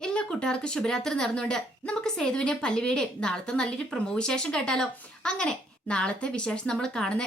എല്ലാ കൂട്ടുകാർക്കും ശുഭരാത്രി നേർന്നുകൊണ്ട് നമുക്ക് സേതുവിനെ പല്ലവിയുടെയും നാളത്തെ നല്ലൊരു പ്രമോ വിശേഷം കേട്ടാലോ? അങ്ങനെ നാളത്തെ വിശേഷം നമ്മൾ കാണുന്ന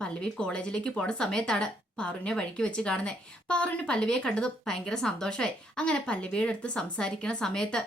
പല്ലവി കോളേജിലേക്ക് പോണ സമയത്താണ് പാറുവിനെ വഴിക്ക് വെച്ച് കാണുന്നത് പാറുവിന് പല്ലവിയെ കണ്ടത് ഭയങ്കര സന്തോഷമായി അങ്ങനെ പല്ലവിയുടെ അടുത്ത് സംസാരിക്കുന്ന സമയത്ത്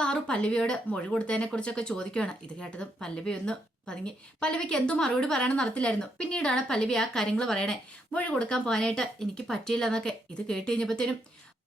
പാറു പല്ലവിയോട് മൊഴി കൊടുത്തതിനെ കുറിച്ചൊക്കെ ചോദിക്കുകയാണ് ഇത് കേട്ടതും പല്ലവി ഒന്ന് പതുങ്ങി പല്ലവിക്ക് എന്തും മറുപടി പറയാനും നടത്തില്ലായിരുന്നു. പിന്നീടാണ് പല്ലവി ആ കാര്യങ്ങൾ പറയണേ. മൊഴി കൊടുക്കാൻ പോകാനായിട്ട് എനിക്ക് പറ്റിയില്ല എന്നൊക്കെ ഇത് കേട്ട് കഴിഞ്ഞപ്പോഴത്തേനും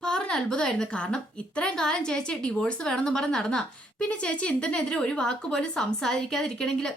പാറിന് അത്ഭുതമായിരുന്നു. കാരണം ഇത്രയും കാലം ചേച്ചി ഡിവോഴ്സ് വേണമെന്ന് പറഞ്ഞ് നടന്ന. പിന്നെ ചേച്ചി എന്തിനെതിരെ ഒരു വാക്ക് പോലും സംസാരിക്കാതിരിക്കണമെങ്കിൽ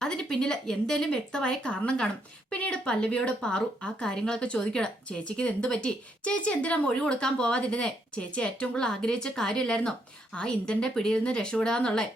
അതിന് പിന്നിൽ എന്തേലും വ്യക്തമായ കാരണം കാണും. പിന്നീട് പല്ലവിയോട് പാറു ആ കാര്യങ്ങളൊക്കെ ചോദിക്കണം. ചേച്ചിക്ക് ഇത് എന്ത് പറ്റി? ചേച്ചി എന്തിനാ മൊഴി കൊടുക്കാൻ പോവാതിരുന്നേ? ചേച്ചി ഏറ്റവും കൂടുതൽ ആഗ്രഹിച്ച കാര്യമില്ലായിരുന്നോ ആ ഇന്ദ്രന്റെ പിടിയിൽ നിന്ന് രക്ഷപ്പെടാന്നുള്ളേ.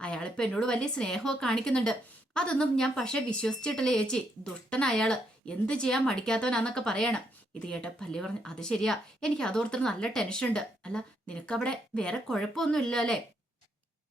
അയാളിപ്പോ എന്നോട് വലിയ സ്നേഹമൊക്കെ കാണിക്കുന്നുണ്ട്. അതൊന്നും ഞാൻ പക്ഷെ വിശ്വസിച്ചിട്ടില്ല ചേച്ചി. ദുഷ്ടൻ അയാൾ. എന്ത് ചെയ്യാൻ മടിക്കാത്തവനാന്നൊക്കെ പറയണം. ഇത് കേട്ട പല്ലി പറഞ്ഞു അത് ശരിയാ. എനിക്ക് അതോർത്തിന് നല്ല ടെൻഷൻ ഉണ്ട്. അല്ല നിനക്കവിടെ വേറെ കുഴപ്പമൊന്നും ഇല്ല അല്ലേ?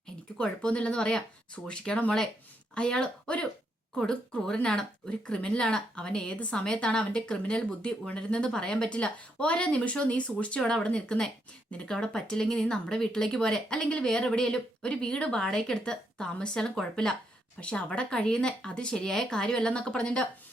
എനിക്ക് കുഴപ്പമൊന്നുമില്ലെന്ന് പറയാം. സൂക്ഷിക്കണം മോളെ. അയാൾ ഒരു കൊടു ക്രൂരനാണ് ഒരു ക്രിമിനലാണ്. അവൻ ഏത് സമയത്താണ് അവന്റെ ക്രിമിനൽ ബുദ്ധി ഉണരുന്നതെന്ന് പറയാൻ പറ്റില്ല. ഓരോ നിമിഷവും നീ സൂക്ഷിച്ചോടെ അവിടെ നിൽക്കുന്നേ. നിനക്ക് അവിടെ പറ്റില്ലെങ്കിൽ നീ നമ്മുടെ വീട്ടിലേക്ക് പോരെ. അല്ലെങ്കിൽ വേറെ എവിടെയെങ്കിലും ഒരു വീട് വാടകയ്ക്കെടുത്ത് താമസിച്ചാലും കുഴപ്പമില്ല. പക്ഷെ അവിടെ കഴിയുന്ന അത് ശരിയായ കാര്യമല്ലെന്നൊക്കെ പറഞ്ഞിട്ട്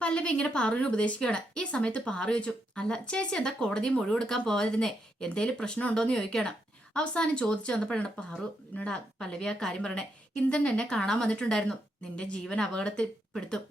പല്ലവി ഇങ്ങനെ പാറുവിനെ ഉപദേശിക്കുകയാണ്. ഈ സമയത്ത് പാറു ചോദിച്ചു അല്ല ചേച്ചി എന്താ കോടതി മൊഴി കൊടുക്കാൻ പോകാതിരുന്നേ? എന്തേലും പ്രശ്നം എന്ന് ചോദിക്കുകയാണ്. അവസാനം ചോദിച്ചു വന്നപ്പോഴാണ് പാറു എന്നോട് പല്ലവി ആ കാര്യം പറയണേ ഇന്ദ്രൻ എന്നെ കാണാൻ വന്നിട്ടുണ്ടായിരുന്നു. നിന്റെ ജീവൻ അപകടത്തിൽപ്പെടുത്തും.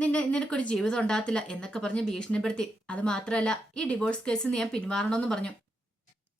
നിന്നെ നിനക്കൊരു ജീവിതം ഉണ്ടാകത്തില്ല എന്നൊക്കെ പറഞ്ഞ് ഭീഷണിപ്പെടുത്തി. അത് മാത്രമല്ല ഈ ഡിവോഴ്സ് കേസിൽ ഞാൻ പിന്മാറണമെന്ന് പറഞ്ഞു.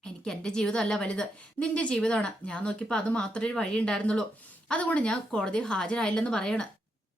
എനിക്ക് എന്റെ ജീവിതമല്ല വലുത്. നിന്റെ ജീവിതമാണ്. ഞാൻ നോക്കിയപ്പോൾ അത് മാത്രമേ ഒരു വഴി ഉണ്ടായിരുന്നുള്ളൂ അതുകൊണ്ട് ഞാൻ കോടതിയിൽ ഹാജരായില്ലെന്ന് പറയണ.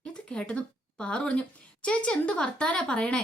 ഇത് കേട്ടതും പാറു പറഞ്ഞു ചേച്ചി എന്ത് വർത്താനാ പറയണേ?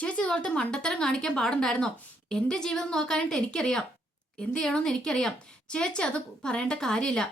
ചേച്ചി ഇതുപോലത്തെ മണ്ടത്തരം കാണിക്കാൻ പാടുണ്ടായിരുന്നോ? എന്റെ ജീവിതം നോക്കാനായിട്ട് എനിക്കറിയാം. എന്ത് ചെയ്യണമെന്ന് എനിക്കറിയാം. ചേച്ചി അത് പറയേണ്ട കാര്യമില്ല.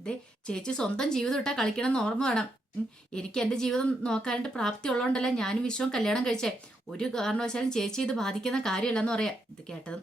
ദേ ചേച്ചി സ്വന്തം ജീവിതം ഇട്ടാ കളിക്കണം എന്ന് ഓർമ്മ വേണം. എനിക്ക് എന്റെ ജീവിതം നോക്കാനായിട്ട് പ്രാപ്തി ഉള്ളതുകൊണ്ടല്ല ഞാനും വിശ്വം കല്യാണം കഴിച്ചേ. ഒരു കാരണവശാലും ചേച്ചി ഇത് ബാധിക്കുന്ന കാര്യമല്ലെന്ന് പറയാം. ഇത് കേട്ടതും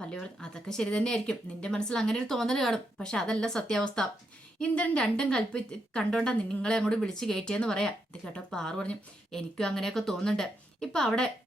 പല്ലി അതൊക്കെ ശരി തന്നെയായിരിക്കും. നിന്റെ മനസ്സിൽ അങ്ങനെ ഒരു തോന്നൽ കാണും. പക്ഷെ അതല്ല സത്യാവസ്ഥ. ഇന്ദ്രൻ രണ്ടും കൽപ്പി കണ്ടോണ്ടാ നിങ്ങളെ അങ്ങോട്ട് വിളിച്ചു കയറ്റിയെന്ന് പറയാം. ഇത് കേട്ടോ പാറു പറഞ്ഞു എനിക്കും അങ്ങനെയൊക്കെ തോന്നുന്നുണ്ട്. ഇപ്പൊ അവിടെ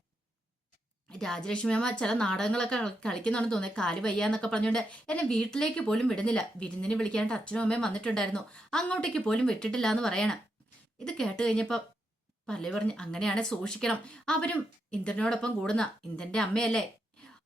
രാജലക്ഷ്മി അമ്മ ചില നാടകങ്ങളൊക്കെ കളിക്കുന്നുണ്ടെന്ന് തോന്നുന്നത് കാൽ വയ്യാന്നൊക്കെ പറഞ്ഞുകൊണ്ട് എന്നെ വീട്ടിലേക്ക് പോലും വിടുന്നില്ല. വിരുന്നിന് വിളിക്കാനായിട്ട് അച്ഛനും അമ്മയും വന്നിട്ടുണ്ടായിരുന്നു. അങ്ങോട്ടേക്ക് പോലും വിട്ടിട്ടില്ല എന്ന് പറയണം. ഇത് കേട്ട് കഴിഞ്ഞപ്പോൾ പല്ലവി പറഞ്ഞ് അങ്ങനെയാണ് സൂക്ഷിക്കണം. അവരും ഇന്ദ്രനോടൊപ്പം കൂടുന്ന ഇന്ദ്രന്റെ അമ്മയല്ലേ?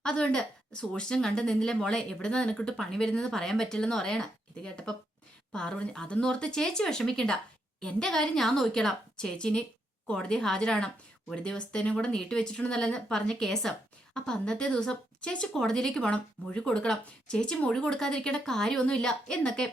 അതുകൊണ്ട് സൂക്ഷിച്ചും കണ്ടു നിന്നില്ലേ മോളെ? എവിടെ നിന്ന് നിനക്കിട്ട് പണി വരുന്നത് പറയാൻ പറ്റില്ലെന്ന് പറയണം. ഇത് കേട്ടപ്പോ പാറു പറഞ്ഞു അതൊന്നും ഓർത്ത് ചേച്ചി വിഷമിക്കണ്ട. എന്റെ കാര്യം ഞാൻ നോക്കിക്കണം ചേച്ചിന് കോടതി ഹാജരാണ് ഒരു ദിവസത്തേനും കൂടെ നീട്ടി വെച്ചിട്ടുണ്ടെന്നല്ല പറഞ്ഞ കേസ്. അപ്പൊ അന്നത്തെ ദിവസം ചേച്ചി കോടതിയിലേക്ക് പോകണം മൊഴി കൊടുക്കണം. ചേച്ചി മൊഴി കൊടുക്കാതിരിക്കേണ്ട കാര്യമൊന്നുമില്ല എന്നൊക്കെ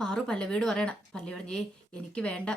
പാറു പല്ലവീട് പറയണം. പല്ലവി പറഞ്ഞേ എനിക്ക് വേണ്ട.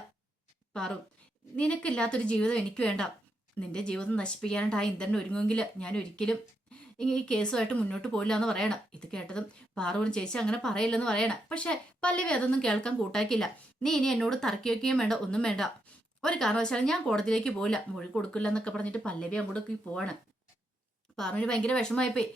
പാറു നിനക്കില്ലാത്തൊരു ജീവിതം എനിക്ക് വേണ്ട. നിന്റെ ജീവിതം നശിപ്പിക്കാനായിട്ട് ആ ഇന്ദ്രൻ ഒരുങ്ങുമെങ്കിൽ ഞാൻ ഒരിക്കലും ഈ കേസുമായിട്ട് മുന്നോട്ട് പോയില്ല എന്ന് പറയണം. ഇത് കേട്ടതും പാറുവിന് ചേച്ചി അങ്ങനെ പറയില്ലെന്ന് പറയണം. പക്ഷെ പല്ലവി അതൊന്നും കേൾക്കാൻ കൂട്ടാക്കില്ല നീ ഇനി എന്നോട് തർക്കി വയ്ക്കുകയും വേണ്ട ഒന്നും വേണ്ട. ഒരു കാരണവശാലും ഞാൻ കോടതിയിലേക്ക് പോയില്ല മൊഴി കൊടുക്കില്ല എന്നൊക്കെ പറഞ്ഞിട്ട് പല്ലവി അങ്ങോട്ട് പോവാണ്. പാറുവിന് ഭയങ്കര വിഷമമായിപ്പോയി.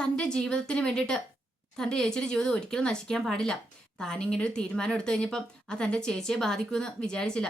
തന്റെ ജീവിതത്തിന് വേണ്ടിയിട്ട് തന്റെ ചേച്ചിയുടെ ജീവിതം ഒരിക്കലും നശിക്കാൻ പാടില്ല. താനിങ്ങനെ ഒരു തീരുമാനം എടുത്തു കഴിഞ്ഞപ്പം ആ തന്റെ ചേച്ചിയെ ബാധിക്കുമെന്ന് വിചാരിച്ചില്ല.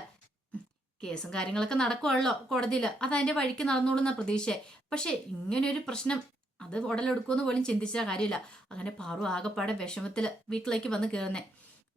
കേസും കാര്യങ്ങളൊക്കെ നടക്കുവാണല്ലോ കോടതിയിൽ. അത് അതിന്റെ വഴിക്ക് നടന്നോളുന്ന പ്രതീക്ഷ. പക്ഷേ ഇങ്ങനെ ഒരു പ്രശ്നം അത് ഉടലെടുക്കുമെന്ന് പോലും ചിന്തിച്ച കാര്യമില്ല. അങ്ങനെ പാറു ആകെപ്പാടെ വിഷമത്തിൽ വീട്ടിലേക്ക് വന്ന് കയറുന്നേ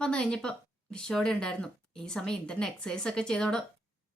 വന്നു കഴിഞ്ഞപ്പോൾ വിശ്വോടെ ഉണ്ടായിരുന്നു. ഈ സമയം ഇന്ദ്രൻ എക്സസൈസ് ഒക്കെ ചെയ്തോടെ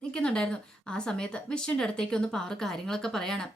നിൽക്കുന്നുണ്ടായിരുന്നു ആ സമയത്ത് വിഷുവിന്റെ അടുത്തേക്ക് ഒന്ന് പാറു കാര്യങ്ങളൊക്കെ പറയാണ്.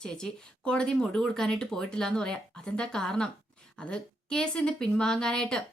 ചേച്ചി കോടതി മൊഴി കൊടുക്കാനായിട്ട് പോയിട്ടില്ല എന്ന് പറയാം. അതെന്താ കാരണം? അത് കേസിൽ നിന്ന് പിൻവാങ്ങാനായിട്ട്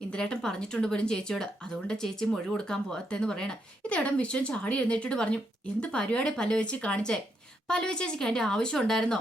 ഇന്ദ്രേട്ടൻ പറഞ്ഞിട്ടുണ്ട് പോലും ചേച്ചിയോട്. അതുകൊണ്ട് ചേച്ചി മൊഴി കൊടുക്കാൻ പോകത്തെന്ന് പറയണം. ഇതേടം വിശ്വം ചാടി എഴുന്നേറ്റിട്ട് പറഞ്ഞു. എന്ത് പരിപാടി പല്ല് വെച്ച് കാണിച്ചേ? പല്ല് വെച്ച് ചേച്ചിക്ക് അതിന്റെ ആവശ്യം ഉണ്ടായിരുന്നോ?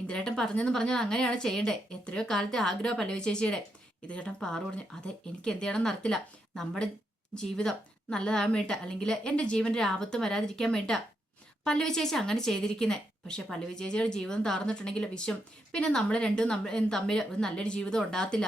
ഇന്ദ്രേട്ടൻ പറഞ്ഞെന്ന് പറഞ്ഞാൽ അങ്ങനെയാണ് ചെയ്യേണ്ടേ. എത്രയോ കാലത്തെ ആഗ്രഹ പല്ലവി ചേച്ചിയുടെ ഇത് കേട്ടൻ പാറു പറഞ്ഞു അതെ എനിക്ക് എന്ത് ചെയ്യണം നടത്തില്ല നമ്മുടെ ജീവിതം നല്ലതാകാൻ വേണ്ട അല്ലെങ്കിൽ എന്റെ ജീവന്റെ ആപത്തും വരാതിരിക്കാൻ വേണ്ട പല്ലവി ചേച്ചി അങ്ങനെ ചെയ്തിരിക്കുന്നേ. പക്ഷെ പല്ലവി ചേച്ചിയുടെ ജീവിതം താർന്നിട്ടുണ്ടെങ്കിൽ വിശ്വം. പിന്നെ നമ്മൾ രണ്ടും നമ്മൾ തമ്മിൽ ഒരു നല്ലൊരു ജീവിതം ഉണ്ടാകത്തില്ല.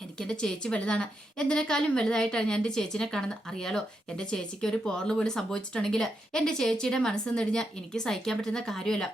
എനിക്ക് എന്റെ ചേച്ചി വലുതാണ്. എന്തിനേക്കാളും വലുതായിട്ടാണ് ഞാൻ എന്റെ ചേച്ചിനെ കാണുന്നത്. അറിയാലോ എന്റെ ചേച്ചിക്ക് ഒരു പോറൽ പോലും സംഭവിച്ചിട്ടുണ്ടെങ്കിൽ എന്റെ ചേച്ചിയുടെ മനസ്സ് നെടിഞ്ഞാൽ എനിക്ക് സഹിക്കാൻ പറ്റുന്ന കാര്യമല്ല.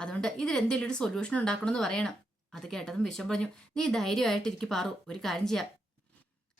അതുകൊണ്ട് ഇതിലെന്തെങ്കിലും ഒരു സൊല്യൂഷൻ ഉണ്ടാക്കണം എന്ന് പറയണം. അത് കേട്ടതും വിശ്വം പറഞ്ഞു നീ ധൈര്യമായിട്ട് ധൈര്യമായിട്ടിരിക്കും പാറു ഒരു കാര്യം ചെയ്യാം.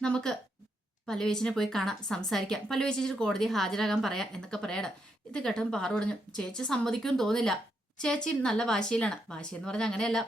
നമുക്ക് പല്ലുവേച്ചിനെ പോയി കാണാം സംസാരിക്കാം. പല്ലുവേച്ചിട്ട് കോടതി ഹാജരാകാൻ പറയാം എന്നൊക്കെ പറയണം. ഇത് കേട്ടതും പാറു പറഞ്ഞു ചേച്ചി സമ്മതിക്കും തോന്നില്ല ചേച്ചി നല്ല വാശിയിലാണ്. വാശി എന്ന് പറഞ്ഞാൽ അങ്ങനെയല്ല.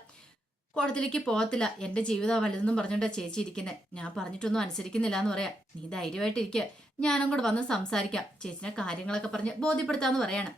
കോടതിയിലേക്ക് പോകത്തില്ല. എന്റെ ജീവിതം വലുതെന്നും പറഞ്ഞോണ്ടാ ചേച്ചി ഇരിക്കുന്നത് ഞാൻ പറഞ്ഞിട്ടൊന്നും അനുസരിക്കുന്നില്ല എന്ന് പറയാം. നീ ധൈര്യമായിട്ടിരിക്കുക ഞാനും കൂടെ വന്ന് സംസാരിക്കാം. ചേച്ചിനെ കാര്യങ്ങളൊക്കെ പറഞ്ഞ് ബോധ്യപ്പെടുത്താന്ന് പറയാണ്.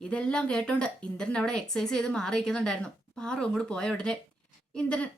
ഇതെല്ലാം കേട്ടോണ്ട് ഇന്ദ്രൻ അവിടെ എക്സസൈസ് ചെയ്ത് മാറിയിരിക്കുന്നുണ്ടായിരുന്നു. പാറു അങ്ങോട്ട് പോയ ഉടനെ ഇന്ദ്രൻ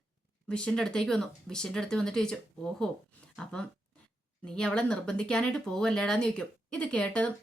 വിഷന്റെ അടുത്തേക്ക് വന്നു. വിഷന്റെ അടുത്ത് വന്നിട്ട് ചോദിച്ചു ഓഹോ അപ്പം നീ അവളെ നിർബന്ധിക്കാനായിട്ട് പോവല്ലേടാന്ന് ചോദിക്കും. ഇത് കേട്ടതും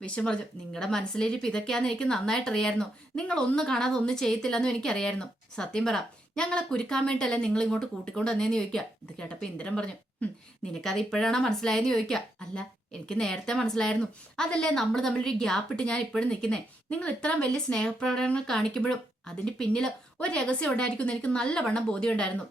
വിഷം പറഞ്ഞു നിങ്ങളുടെ മനസ്സിലിരിപ്പ് ഇതൊക്കെയാന്ന് എനിക്ക് നന്നായിട്ട് അറിയായിരുന്നു നിങ്ങൾ ഒന്ന് കാണാതെ ഒന്നും ചെയ്യത്തില്ലെന്നും എനിക്കറിയായിരുന്നു. സത്യം പറ ഞങ്ങളെ കുരുക്കാൻ വേണ്ടിയല്ലേ നിങ്ങൾ ഇങ്ങോട്ട് കൂട്ടിക്കൊണ്ട് വന്നേന്ന് ചോദിക്കുക. ഇത് കേട്ടപ്പോൾ ഇന്ദ്രൻ പറഞ്ഞു "ഹും, നിനക്കത് ഇപ്പോഴാണോ മനസ്സിലായെന്ന് ചോദിക്കുക. അല്ല എനിക്ക് നേരത്തെ മനസ്സിലായിരുന്നു. അതല്ലേ നമ്മൾ തമ്മിലൊരു ഗ്യാപ്പ് ഇട്ട് ഞാൻ ഇപ്പോഴും നിൽക്കുന്നേ? നിങ്ങൾ ഇത്രയും വലിയ സ്നേഹപ്രകടനങ്ങൾ കാണിക്കുമ്പോഴും അതിന്റെ പിന്നിൽ ഒരു രഹസ്യം ഉണ്ടായിരിക്കും എനിക്ക് നല്ലവണ്ണം ബോധ്യമുണ്ടായിരുന്നു.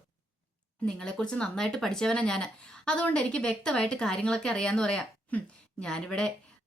നിങ്ങളെക്കുറിച്ച് നന്നായിട്ട് പഠിച്ചവനാ ഞാൻ അതുകൊണ്ട് എനിക്ക് വ്യക്തമായിട്ട് കാര്യങ്ങളൊക്കെ അറിയാന്ന് പറയാം. ഞാനിവിടെ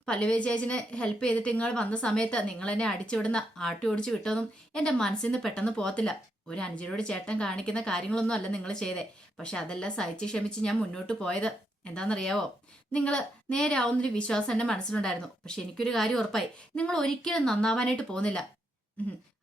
പല്ലുവേ ചേച്ചിനെ ഹെൽപ്പ് ചെയ്തിട്ട് നിങ്ങൾ വന്ന സമയത്ത് നിങ്ങൾ എന്നെ അടിച്ചുവിടുന്ന ആട്ടി ഓടിച്ചു വിട്ടതൊന്നും എന്റെ മനസ്സിൽ നിന്ന് പെട്ടെന്ന് പോകത്തില്ല. ഒരു അനുജനോട് ചേട്ടൻ കാണിക്കുന്ന കാര്യങ്ങളൊന്നും അല്ല നിങ്ങൾ ചെയ്തേ. പക്ഷെ അതെല്ലാം സഹിച്ച് ക്ഷമിച്ച് ഞാൻ മുന്നോട്ട് പോയത്. എന്താണെന്നറിയാവോ നിങ്ങൾ നേരെ ആവുന്നൊരു വിശ്വാസം എന്റെ മനസ്സിലുണ്ടായിരുന്നു. പക്ഷെ എനിക്കൊരു കാര്യം ഉറപ്പായി. നിങ്ങൾ ഒരിക്കലും നന്നാവാനായിട്ട് പോകുന്നില്ല.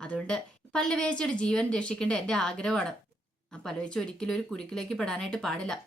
അതുകൊണ്ട് പല്ലുവേച്ചയുടെ ജീവൻ രക്ഷിക്കേണ്ട എന്റെ ആഗ്രഹമാണ്. ആ പല്ലുവേച്ച ഒരിക്കലും ഒരു കുരുക്കിലേക്ക് പെടാനായിട്ട് പാടില്ല.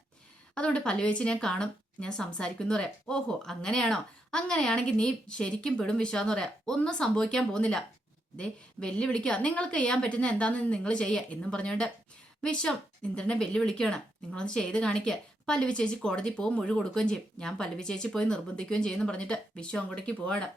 അതുകൊണ്ട് പല്ലുവേച്ച് ഞാൻ കാണും. ഞാൻ സംസാരിക്കുന്നു പറയാം. ഓഹോ അങ്ങനെയാണോ? അങ്ങനെയാണെങ്കിൽ നീ ശരിക്കും പെടും വിശ്വാസം പറയാം. ഒന്നും സംഭവിക്കാൻ പോകുന്നില്ല. ദേ വെല്ലുവിളിക്കുക. നിങ്ങൾക്ക് ചെയ്യാൻ പറ്റുന്ന എന്താണെന്ന് നിങ്ങൾ ചെയ്യുക എന്നും പറഞ്ഞുകൊണ്ട് വിശ്വം ഇന്ദ്രനെ വെല്ലുവിളിക്കുകയാണ്. നിങ്ങളൊന്ന് ചെയ്ത് കാണിക്കുക. പല്ലുവി ചേച്ചി കോടതി പോകും മൊഴി കൊടുക്കുകയും ചെയ്യും. ഞാൻ പല്ലുവി ചേച്ചി പോയി നിർബന്ധിക്കുകയും ചെയ്യുമെന്ന് പറഞ്ഞിട്ട് വിശ്വം അങ്ങോട്ടേക്ക് പോവാടാ.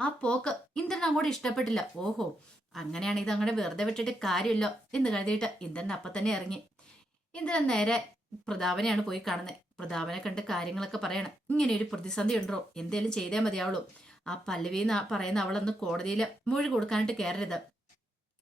ആ പോക്ക് ഇന്ദ്രൻ അങ്ങോട്ട് ഇഷ്ടപ്പെട്ടില്ല. ഓഹോ അങ്ങനെയാണ് ഇത് അങ്ങനെ വെറുതെ വിട്ടിട്ട് കാര്യമില്ല എന്ന് കരുതിയിട്ട് ഇന്ദ്രൻ അപ്പം തന്നെ ഇറങ്ങി. ഇന്ദ്രൻ നേരെ പ്രതാപനെയാണ് പോയി കാണുന്നത് പ്രതാപനെ കണ്ട് കാര്യങ്ങളൊക്കെ പറയണം. ഇങ്ങനെ ഒരു പ്രതിസന്ധി ഉണ്ടോ? എന്തേലും ചെയ്തേ മതിയാവുള്ളൂ. ആ പല്ലവി പറയുന്ന അവളൊന്ന് കോടതിയിൽ മൊഴി കൊടുക്കാനായിട്ട് കയറരുത്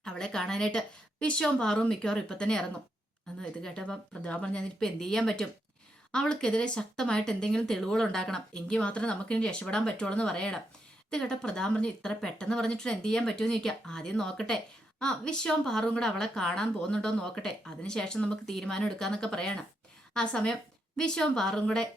അവളെ കാണാനായിട്ട് വിശ്വവും പാറും മിക്കവാറും ഇപ്പൊ തന്നെ ഇറങ്ങും. അന്ന് ഇത് കേട്ടപ്പോൾ പ്രതാപൻ ഞാൻ ഇപ്പൊ എന്ത് ചെയ്യാൻ പറ്റും? അവൾക്കെതിരെ ശക്തമായിട്ട് എന്തെങ്കിലും തെളിവുകൾ ഉണ്ടാക്കണം എങ്കിൽ മാത്രമേ നമുക്കിനി രക്ഷപ്പെടാൻ പറ്റുള്ളൂ എന്ന് പറയണം. ഇത് കേട്ട പ്രധാൻ പറഞ്ഞു ഇത്ര പെട്ടെന്ന് പറഞ്ഞിട്ട് എന്ത് ചെയ്യാൻ പറ്റുമെന്ന് ചോദിക്കാം. ആദ്യം നോക്കട്ടെ. ആ വിശ്വവും പാറും കൂടെ അവളെ കാണാൻ പോകുന്നുണ്ടോ നോക്കട്ടെ. അതിനുശേഷം നമുക്ക് തീരുമാനം എടുക്കാന്നൊക്കെ പറയണം. ആ സമയം വിശ്വവും പാറും കൂടെ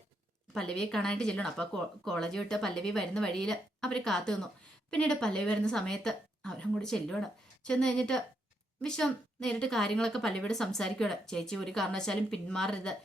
പല്ലവിയെ കാണാനായിട്ട് ചെല്ലണം അപ്പൊ കോ- കോളേജ് വിട്ട് പല്ലവി വരുന്ന വഴിയിൽ അവർ കാത്തു നിന്നു. പിന്നീട് പല്ലവി വരുന്ന സമയത്ത് അവരും കൂടി ചെല്ലുവാണ്. ചെന്ന് കഴിഞ്ഞിട്ട് വിശ്വം നേരിട്ട് കാര്യങ്ങളൊക്കെ പല്ലവിയോട് സംസാരിക്കുകയാണ് ചേച്ചി ഒരു കാരണവശാലും പിന്മാറരുത്.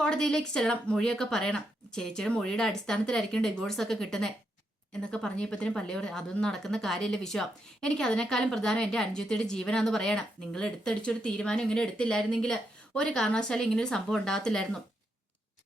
കോടതിയിലേക്ക് ചെല്ലണം. മൊഴിയൊക്കെ പറയണം. ചേച്ചിയുടെ മൊഴിയുടെ അടിസ്ഥാനത്തിലായിരിക്കും ഡിവോഴ്സ് ഒക്കെ കിട്ടുന്നത് എന്നൊക്കെ പറഞ്ഞപ്പോഴത്തേനും പറഞ്ഞു അതൊന്നും നടക്കുന്ന കാര്യമില്ല വിശ്വ. എനിക്ക് അതിനേക്കാളും പ്രധാനം എന്റെ അനുജത്തിയുടെ ജീവനാന്ന് പറയണം. നിങ്ങൾ എടുത്തടിച്ചൊരു തീരുമാനം ഇങ്ങനെ എടുത്തില്ലായിരുന്നെങ്കിൽ ഒരു കാരണവശാലും ഇങ്ങനെ ഒരു സംഭവം ഉണ്ടാകത്തില്ലായിരുന്നു.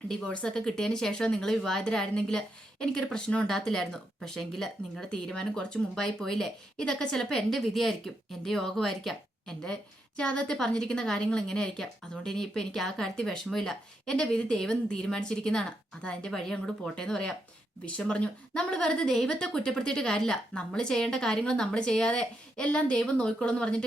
ഡിവോഴ്സ് ഒക്കെ കിട്ടിയതിന് ശേഷം നിങ്ങൾ വിവാഹിതരായിരുന്നെങ്കിൽ എനിക്കൊരു പ്രശ്നം ഉണ്ടാകത്തില്ലായിരുന്നു. പക്ഷേങ്കിൽ നിങ്ങളുടെ തീരുമാനം കുറച്ച് മുമ്പായി പോയില്ലേ? ഇതൊക്കെ ചിലപ്പോൾ എന്റെ വിധിയായിരിക്കും. എന്റെ യോഗമായിരിക്കാം. എന്റെ ജാതകത്തിൽ പറഞ്ഞിരിക്കുന്ന കാര്യങ്ങൾ ഇങ്ങനെയായിരിക്കാം അതുകൊണ്ട് ഇനി ഇപ്പം എനിക്ക് ആ കാര്യത്തിൽ വിഷമമില്ല. എന്റെ വിധി ദൈവം തീരുമാനിച്ചിരിക്കുന്നതാണ്. അത് അതിന്റെ വഴി അങ്ങോട്ട് പോട്ടെ എന്ന് പറയാം. വിശ്വം പറഞ്ഞു നമ്മൾ വെറുതെ ദൈവത്തെ കുറ്റപ്പെടുത്തിയിട്ട് കാര്യമില്ല. നമ്മൾ ചെയ്യേണ്ട കാര്യങ്ങൾ നമ്മൾ ചെയ്യാതെ എല്ലാം ദൈവം നോക്കിക്കോളും എന്ന് പറഞ്ഞിട്ട്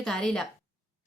കാര്യമില്ല.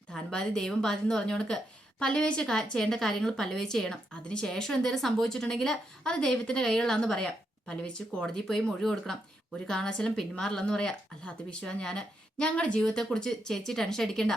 താൻ ബാധി ദൈവം ബാധി എന്ന് പറഞ്ഞുകൊണ്ട് പല്ലുവേച്ച് ചെയ്യേണ്ട കാര്യങ്ങൾ പല്ലുവേച്ച് ചെയ്യണം. അതിനുശേഷം എന്തെങ്കിലും സംഭവിച്ചിട്ടുണ്ടെങ്കിൽ അത് ദൈവത്തിന്റെ കൈകളിലാന്ന് പറയാം. പല്ലുവെച്ച് കോടതിയിൽ പോയി മൊഴി കൊടുക്കണം. ഒരു കാരണവശാലും പിന്മാറില്ലെന്ന് പറയാം. അല്ലാത്ത വിശ്വാസം ഞാൻ ഞങ്ങളുടെ ജീവിതത്തെക്കുറിച്ച് ചേച്ചി ടെൻഷൻ അടിക്കണ്ട.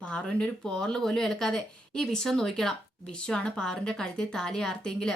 പാറുവിന്റെ ഒരു പോറൽ പോലും ഏൽക്കാതെ ഈ വിശ്വം നോക്കണം. വിശ്വമാണ് പാറുവിന്റെ കഴുത്തിൽ താലി ആർത്തിയെങ്കിൽ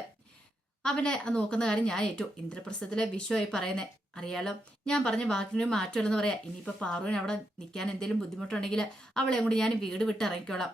അവനെ നോക്കുന്ന കാര്യം ഞാൻ ഏറ്റു. ഇന്ദ്രപ്രസ്ഥത്തിലെ വിശ്വമായി പറയുന്നത് അറിയാലോ ഞാൻ പറഞ്ഞ വാക്കിനൊരു മാറ്റമില്ലെന്ന് പറയാം. ഇനിയിപ്പോൾ പാറുവിന് അവിടെ നിൽക്കാൻ എന്തെങ്കിലും ബുദ്ധിമുട്ടുണ്ടെങ്കിൽ അവളെ കൂടി ഞാൻ വീട് വിട്ട് ഇറങ്ങിക്കോളാം.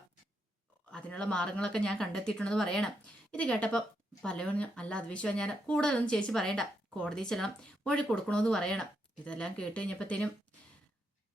അതിനുള്ള മാർഗങ്ങളൊക്കെ ഞാൻ കണ്ടെത്തിയിട്ടുണ്ടെന്ന് പറയണം. ഇത് കേട്ടപ്പോൾ പലവനും അല്ല വിശ്വാസം ഞാൻ കൂടുതലൊന്നും ചേച്ചി പറയണ്ട. കോടതി ചെല്ലണം മൊഴി കൊടുക്കണമെന്ന് പറയണം. ഇതെല്ലാം കേട്ട് കഴിഞ്ഞപ്പോഴത്തേനും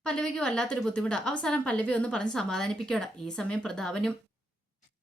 പല്ലവിക്ക് വല്ലാത്തൊരു ബുദ്ധിമുട്ടാണ് അവസാനം പല്ലവി ഒന്ന് പറഞ്ഞ് സമാധാനിപ്പിക്കുകയാണ്. ഈ സമയം പ്രതാപനും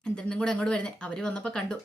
ഇന്ദ്രനും കൂടെ അങ്ങോട്ട് വരുന്നത് അവർ വന്നപ്പോൾ കണ്ടു.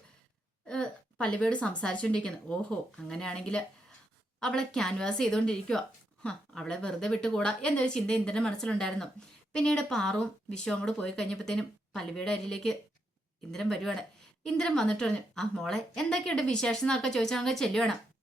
പല്ലവിയോട് സംസാരിച്ചുകൊണ്ടിരിക്കുന്നു ഓഹോ അങ്ങനെയാണെങ്കിൽ അവളെ ക്യാൻവാസ് ചെയ്തുകൊണ്ടിരിക്കുക അവളെ വെറുതെ വിട്ടുകൂടാ എന്നൊരു ചിന്ത ഇന്ദ്രന്റെ മനസ്സിലുണ്ടായിരുന്നു. പിന്നീട് പാറും വിശ്വം അങ്ങോട്ട് പോയി കഴിഞ്ഞപ്പോഴത്തേനും പല്ലവിയുടെ അരിയിലേക്ക് ഇന്ദ്രൻ വരുവാണ്. ഇന്ദ്രൻ വന്നിട്ട് പറഞ്ഞു ആ മോളെ എന്തൊക്കെയുണ്ട് വിശേഷം എന്നൊക്കെ ചോദിച്ചാൽ അങ്ങ് ചെല്ലുവാണ്. "ഹും,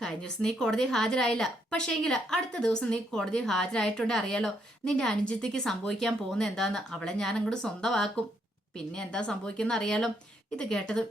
കഴിഞ്ഞ ദിവസം നീ കോടതി ഹാജരായില്ല. പക്ഷേങ്കിൽ അടുത്ത ദിവസം നീ കോടതി ഹാജരായിട്ടുണ്ട് അറിയാലോ. നിന്റെ അനുജിത്തിക്ക് സംഭവിക്കാൻ പോകുന്ന എന്താന്ന് അവളെ ഞാൻ അങ്ങോട്ട് സ്വന്തമാക്കും. പിന്നെ എന്താ സംഭവിക്കുന്ന അറിയാലോ. ഇത് കേട്ടത്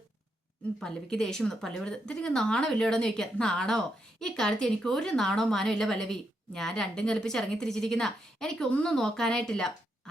പല്ലവിക്ക് ദേഷ്യം വന്നു. പല്ലവി പറഞ്ഞു, ഇതിന് നാണമില്ലോടെന്ന് ചോദിക്കാം നാണോ? ഈ കാലത്ത് എനിക്ക് ഒരു നാണോ മാനോ ഇല്ല പല്ലവി. ഞാൻ രണ്ടും കൽപ്പിച്ച് ഇറങ്ങി തിരിച്ചിരിക്കുന്ന എനിക്കൊന്നും നോക്കാനായിട്ടില്ല.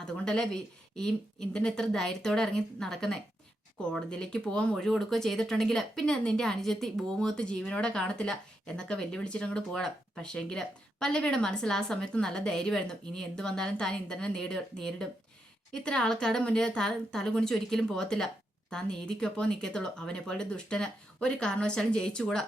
അതുകൊണ്ടല്ലേ ഈ ഇന്ത്യൻ ഇത്ര ധൈര്യത്തോടെ ഇറങ്ങി നടക്കുന്നേ. കോടതിയിലേക്ക് പോകാൻ ഒഴിവ് കൊടുക്കുകയോ ചെയ്തിട്ടുണ്ടെങ്കിൽ പിന്നെ നിന്റെ അനുജത്തി ഭൂമുഖത്ത് ജീവനോടെ കാണത്തില്ല എന്നൊക്കെ വെല്ലുവിളിച്ചിട്ട് അങ്ങോട്ട് പോകണം. പക്ഷേങ്കിൽ പല്ലവിയുടെ മനസ്സിൽ ആ സമയത്ത് നല്ല ധൈര്യമായിരുന്നു. ഇനി എന്ത് വന്നാലും താൻ ഇന്ദ്രനെ നേരിടും. ഇത്ര ആൾക്കാരുടെ മുന്നിൽ താൻ തലകുനിച്ച് ഒരിക്കലും പോകത്തില്ല. താൻ നീതിക്കൊപ്പം നിൽക്കത്തുള്ളൂ അവനെ പോലെ ദുഷ്ടന് ഒരു കാരണവശാലും ജയിച്ചുകൂടാ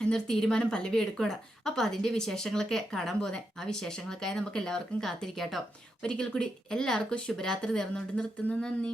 എന്നൊരു തീരുമാനം പല്ലവി എടുക്കുകയാണ്. അപ്പൊ അതിന്റെ വിശേഷങ്ങളൊക്കെ കാണാൻ പോകുന്നത് ആ വിശേഷങ്ങൾക്കായി നമുക്ക് എല്ലാവർക്കും കാത്തിരിക്കാം കേട്ടോ ഒരിക്കൽ കൂടി എല്ലാവർക്കും ശുഭരാത്രി നേർന്നുകൊണ്ട് നിർത്തുന്നു. നന്ദി.